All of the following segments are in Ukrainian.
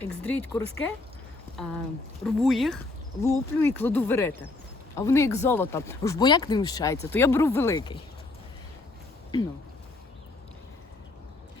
як здріють короски, а, рву їх, луплю і кладу варити. А вони як золото. Ж бояк не вміщається, то я беру великий. Ну.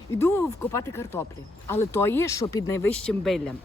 Іду вкопати картоплі, але тої, що під найвищим биллям.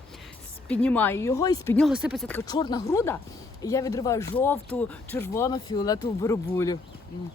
Піднімаю його, і з-під нього сипеться така чорна груда, і я відриваю жовту, червону, фіолетову барабулю. Ну.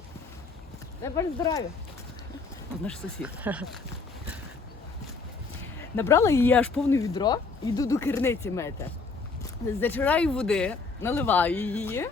Дай Боже здоров'я. Наш сусід. Набрала її аж повне відро, йду до керниці мити. Зачираю води, наливаю її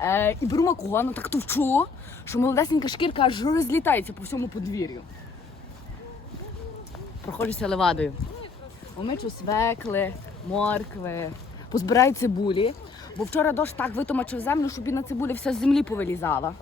е, і беру макогону, так товчу, що молодесенька шкірка аж розлітається по всьому подвір'ю. Проходжуся левадою. Омичу свекли, моркви, позбираю цибулі, бо вчора дощ так витомачив землю, щоб і на цибулі вся з землі повилізала.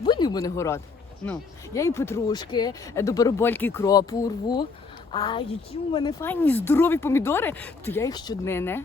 Винний в мене город. Ну, я і петрушки, е, до барабольки кропу рву. А які у мене файні здорові помідори, то я їх щоднини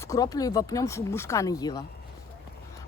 скроплюю вапнем, щоб мушка не їла.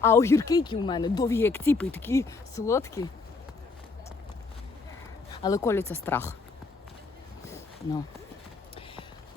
А огірки, які у мене довгі, як ціпи, такі солодкі. Але Колі це страх. Ну.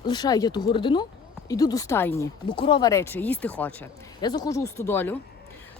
Лишаю я ту городину, іду до стайні, бо корова рече, їсти хоче. Я заходжу у стодолю,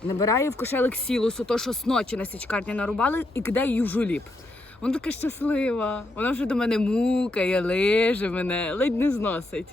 набираю в кошелик сілусу, то, що з ночі на січкарні нарубали, і кидаю її в жуліб. Вона така щаслива, вона вже до мене мукає, лиже мене, ледь не зносить.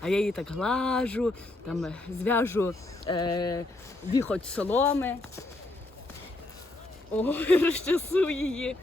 А я її так глажу, там е, зв'яжу е, віхоть соломи. Ой, розчасу її.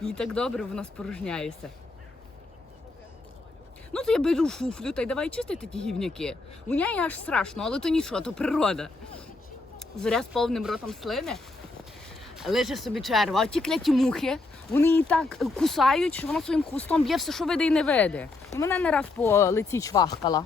Їй так добре, вона спорожняється. Ну, то я беру шуфлю та й давай чистити ті гівняки. Воняє аж страшно, але то нічого, то природа. Зоря з повним ротом слини. Лише собі черва, а ті кляті мухи, вони її так е, кусають, що вона своїм хвостом б'є все, що види і не види. І мене не раз по лиці чвахкала.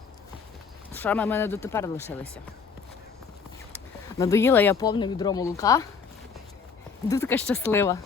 Шрами в мене дотепер лишилися. Надоїла я повне відро молока. Йду така щаслива.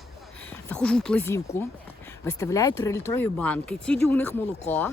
Заходжу в плазівку, виставляю 3-літрові банки, цідю у них молоко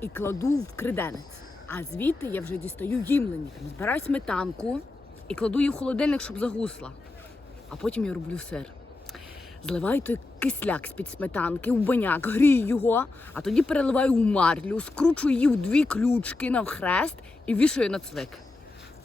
і кладу в криденець. А звідти я вже дістаю гімлені, збираю сметанку і кладу її в холодильник, щоб загусла. А потім я роблю сир. Зливаю той кисляк з-під сметанки в баняк, грію його, а тоді переливаю у марлю, скручую її в дві ключки навхрест і вішаю на цвик.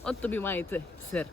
От тобі маєте сир.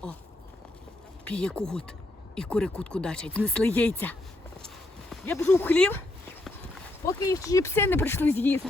О, піє кугут і кури кутку дачать, знесли яйця. Я бжу в хлів, поки ще пси не прийшли з'їсти.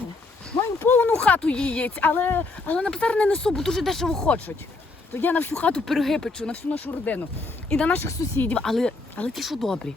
Маю повну хату яєць, але, але на базар не несу, бо дуже дешево хочуть. То я на всю хату пироги печу, на всю нашу родину. І на наших сусідів, але, але ті, що добрі.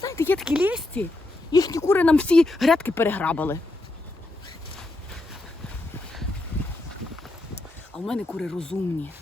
Знаєте, є такі лісті, їхні кури нам всі грядки переграбали. А в мене кури розумні.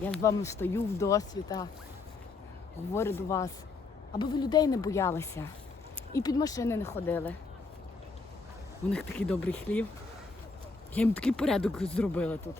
Я з вами встаю в досвіта, говорю до вас, аби ви людей не боялися і під машини не ходили. У них такий добрий хлів. Я їм такий порядок зробила тут.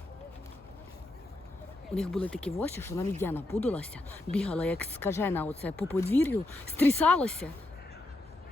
У них були такі воші, що навіть я напудилася, бігала як скажена оце по подвір'ю, стрісалася.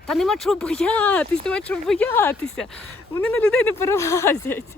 Та нема чого боятись, нема чого боятися. Вони на людей не перелазять.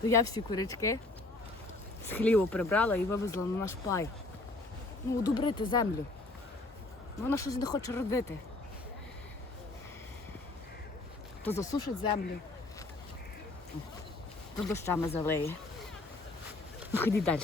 То я всі курячки з хліву прибрала і вивезла на наш пай. Ну, удобрити землю. Вона щось не хоче родити. То засушить землю, то дощами залиє. Ну, Ходіть далі.